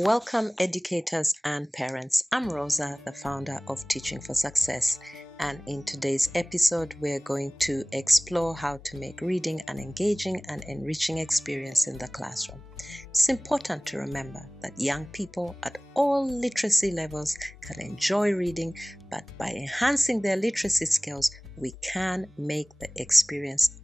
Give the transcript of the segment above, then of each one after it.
Welcome, educators and parents. I'm Rosa, the founder of Teaching for Success. And in today's episode, we're going to explore how to make reading an engaging and enriching experience in the classroom. It's important to remember that young people at all literacy levels can enjoy reading, but by enhancing their literacy skills, we can make the experience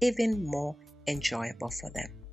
even more enjoyable for them.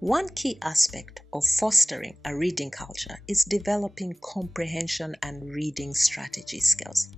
One key aspect of fostering a reading culture is developing comprehension and reading strategy skills.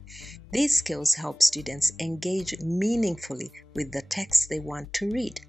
These skills help students engage meaningfully with the text they want to read.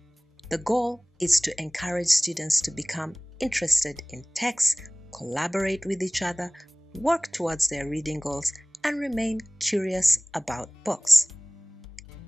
The goal is to encourage students to become interested in text, collaborate with each other, work towards their reading goals, and remain curious about books.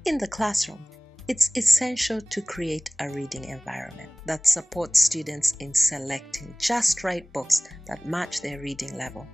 In the classroom, it's essential to create a reading environment that supports students in selecting just right books that match their reading level.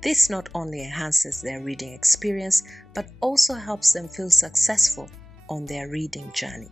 This not only enhances their reading experience, but also helps them feel successful on their reading journey.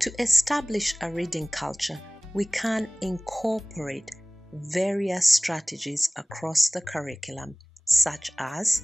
To establish a reading culture, we can incorporate various strategies across the curriculum, such as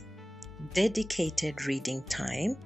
dedicated reading time,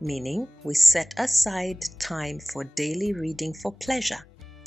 meaning we set aside time for daily reading for pleasure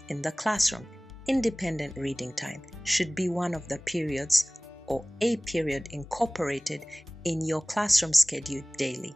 in the classroom. Independent reading time should be one of the periods or a period incorporated in your classroom schedule daily.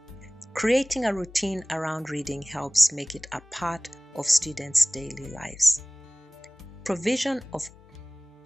Creating a routine around reading helps make it a part of students' daily lives. Provision of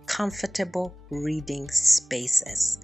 comfortable reading spaces.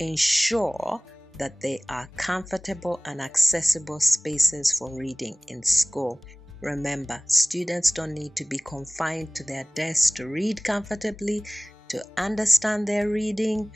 Ensure that they are comfortable and accessible spaces for reading in school. Remember, students don't need to be confined to their desks to read comfortably, to understand their reading,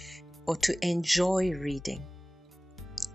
or to enjoy reading.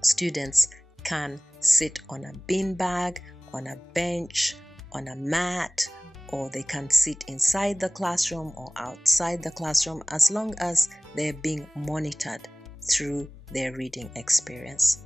Students can sit on a beanbag, on a bench, on a mat, or they can sit inside the classroom or outside the classroom as long as they're being monitored through their reading experience.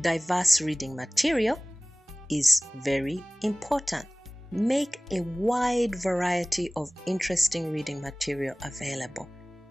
Diverse reading material is very important. Make a wide variety of interesting reading material available.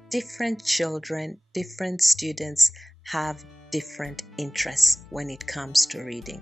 Different children, different students have different interests when it comes to reading.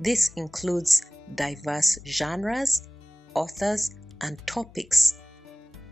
This includes diverse genres, authors, and topics.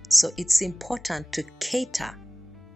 So it's important to cater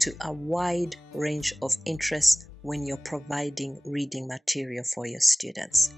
to a wide range of interests when you're providing reading material for your students.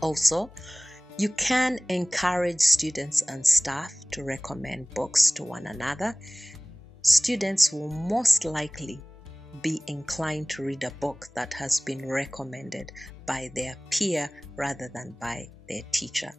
Also, you can encourage students and staff to recommend books to one another. Students will most likely be inclined to read a book that has been recommended by their peer rather than by their teacher.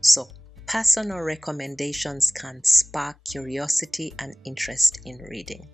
So, personal recommendations can spark curiosity and interest in reading.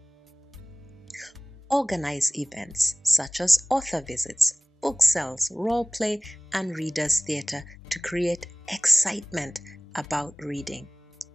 Organize events such as author visits, book sales, role play, and readers' theatre to create excitement about reading.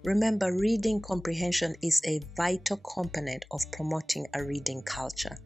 Remember, reading comprehension is a vital component of promoting a reading culture.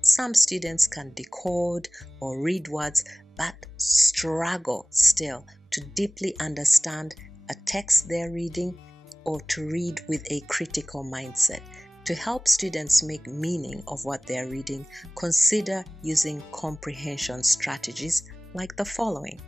Some students can decode or read words but struggle still to deeply understand a text they're reading or to read with a critical mindset. To help students make meaning of what they're reading, consider using comprehension strategies like the following.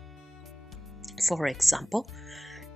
For example,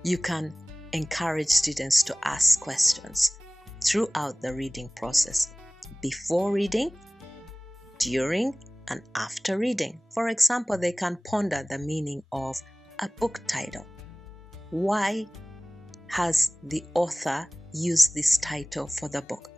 you can encourage students to ask questions throughout the reading process before reading, during, and after reading. For example, they can ponder the meaning of a book title why has the author used this title for the book?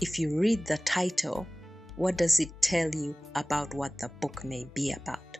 If you read the title, what does it tell you about what the book may be about?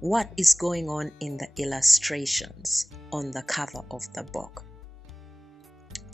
What is going on in the illustrations on the cover of the book?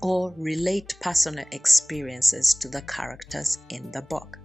Or relate personal experiences to the characters in the book.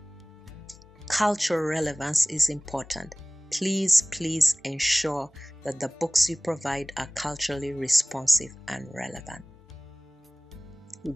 Cultural relevance is important. Please, please ensure that the books you provide are culturally responsive and relevant.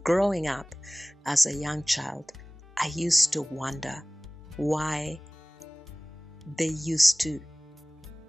Growing up as a young child, I used to wonder why they used to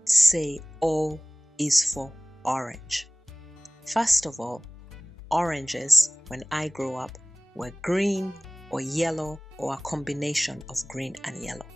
say O is for orange. First of all, oranges when I grew up were green or yellow or a combination of green and yellow.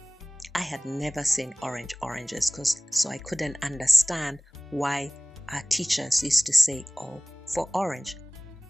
I had never seen orange oranges because so I couldn't understand why our teachers used to say oh for orange.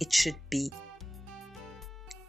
It should be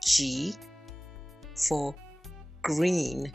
G for green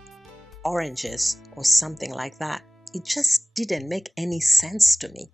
oranges or something like that. It just didn't make any sense to me.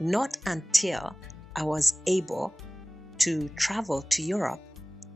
Not until I was able to travel to Europe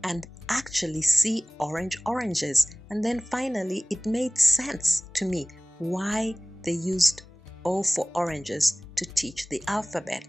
and actually see orange oranges. And then finally, it made sense to me why they used O for oranges to teach the alphabet.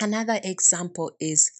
Another example is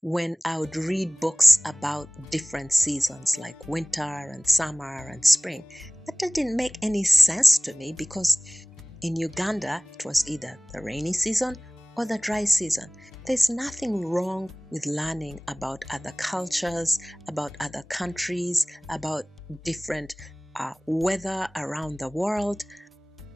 when I would read books about different seasons like winter and summer and spring. That didn't make any sense to me because in Uganda it was either the rainy season or the dry season. There's nothing wrong with learning about other cultures, about other countries, about different uh, weather around the world,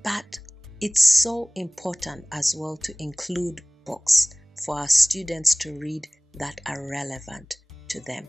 but it's so important as well to include books for our students to read that are relevant to them.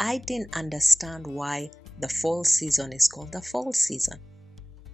I didn't understand why the fall season is called the fall season,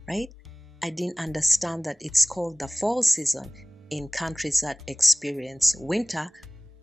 right? I didn't understand that it's called the fall season in countries that experience winter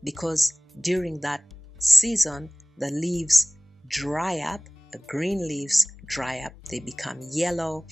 because during that season the leaves dry up, the green leaves dry up, they become yellow,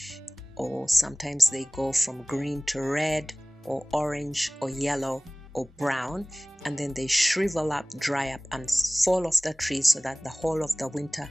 or sometimes they go from green to red, or orange, or yellow, or brown, and then they shrivel up, dry up, and fall off the trees so that the whole of the winter,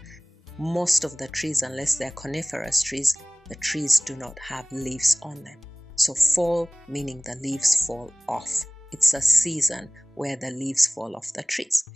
most of the trees, unless they're coniferous trees, the trees do not have leaves on them. So, fall meaning the leaves fall off. It's a season where the leaves fall off the trees.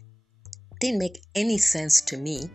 Didn't make any sense to me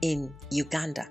in Uganda.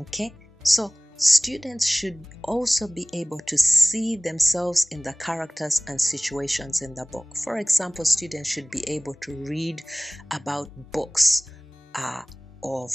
Okay, so students should also be able to see themselves in the characters and situations in the book. For example, students should be able to read about books uh, of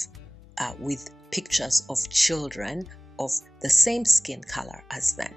uh, with pictures of children of the same skin color as them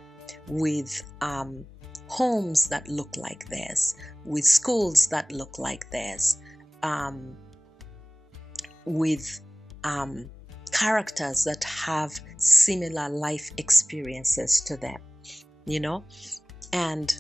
with um, homes that look like theirs, with schools that look like theirs, um, with um, characters that have similar life experiences to them, you know, and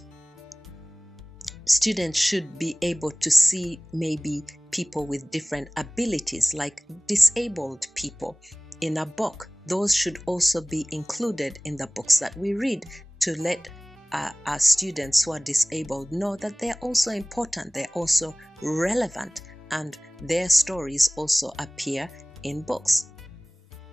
students should be able to see maybe people with different abilities, like disabled people, in a book. Those should also be included in the books that we read to let uh, our students who are disabled know that they're also important, they're also relevant, and their stories also appear in books.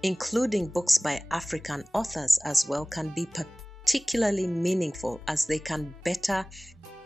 Including books by African authors as well can be particularly meaningful as they can better,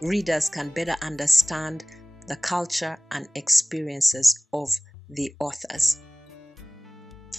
readers can better understand the culture and experiences of the authors.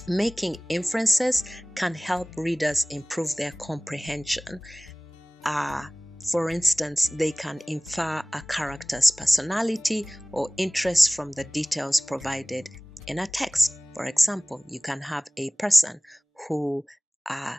Making inferences can help readers improve their comprehension. Uh, for instance, they can infer a character's personality or interest from the details provided in a text. For example, you can have a person who uh,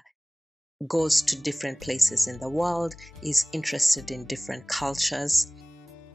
goes to different places in the world, is interested in different cultures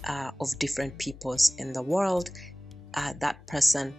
uh, of different peoples in the world. Uh, that person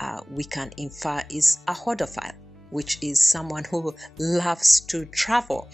uh, we can infer is a hodophile, which is someone who loves to travel,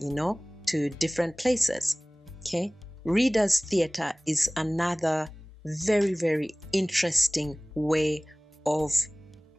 you know, to different places. Okay. Readers' theater is another very, very interesting way of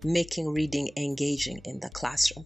making reading engaging in the classroom.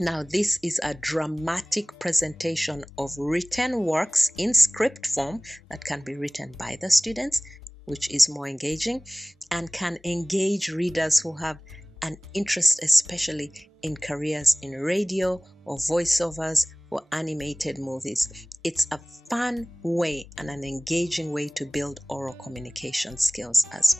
Now, this is a dramatic presentation of written works in script form that can be written by the students, which is more engaging and can engage readers who have an interest, especially in careers in radio or voiceovers or animated movies. It's a fun way and an engaging way to build oral communication skills as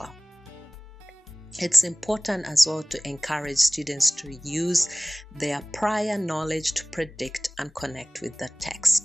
well. It's important as well to encourage students to use their prior knowledge to predict and connect with the text.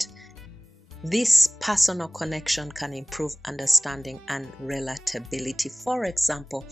This personal connection can improve understanding and relatability. For example,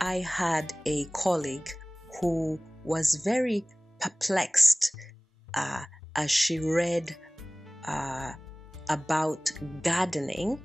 I had a colleague who was very perplexed uh, as she read uh, about gardening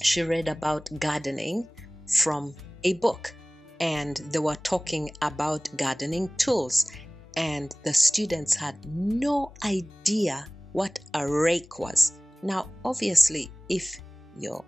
she read about gardening from a book and they were talking about gardening tools and the students had no idea what a rake was. Now, obviously, if your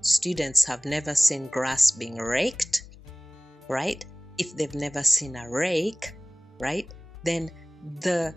students have never seen grass being raked, right? If they've never seen a rake, right? Then the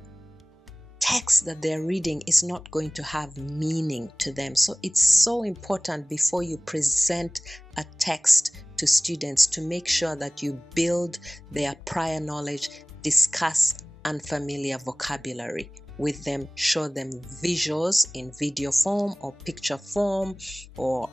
text that they're reading is not going to have meaning to them. So it's so important before you present a text to students to make sure that you build their prior knowledge, discuss unfamiliar vocabulary with them, show them visuals in video form or picture form or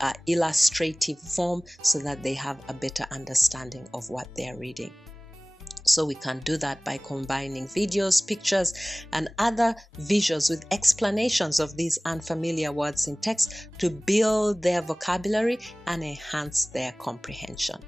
uh, illustrative form so that they have a better understanding of what they're reading. So we can do that by combining videos, pictures, and other visuals with explanations of these unfamiliar words in text to build their vocabulary and enhance their comprehension.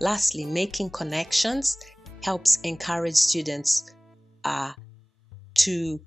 Lastly, making connections helps encourage students uh, to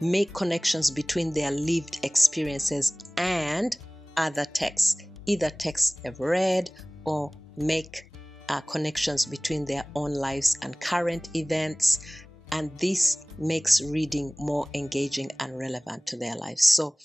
make connections between their lived experiences and other texts, either texts they've read or make uh, connections between their own lives and current events. And this makes reading more engaging and relevant to their lives. So,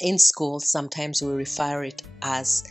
in school, sometimes we refer it as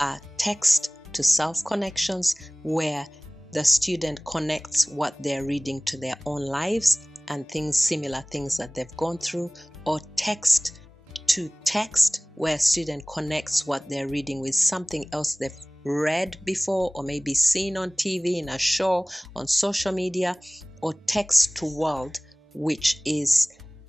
a text to self connections, where the student connects what they're reading to their own lives and things similar things that they've gone through, or text to text, where a student connects what they're reading with something else they've read before or maybe seen on TV, in a show, on social media, or text to world, which is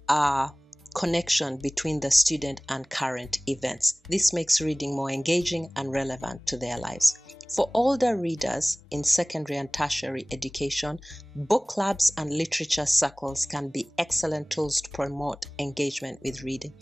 a connection between the student and current events. This makes reading more engaging and relevant to their lives. For older readers in secondary and tertiary education, book clubs and literature circles can be excellent tools to promote engagement with reading.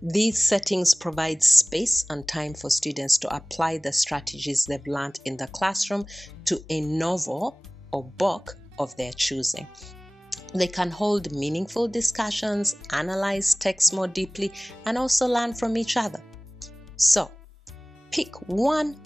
These settings provide space and time for students to apply the strategies they've learned in the classroom to a novel or book of their choosing. They can hold meaningful discussions, analyze texts more deeply, and also learn from each other. So, pick one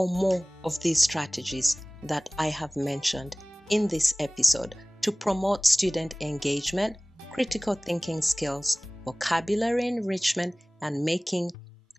or more of these strategies that I have mentioned in this episode to promote student engagement, critical thinking skills, vocabulary enrichment, and making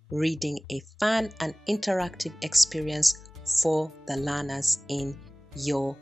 reading a fun and interactive experience for the learners in your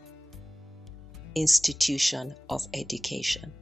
institution of education.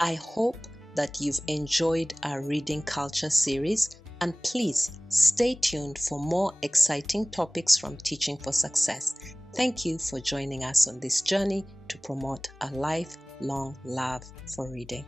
I hope that you've enjoyed our reading culture series and please stay tuned for more exciting topics from Teaching for Success. Thank you for joining us on this journey to promote a lifelong love for reading.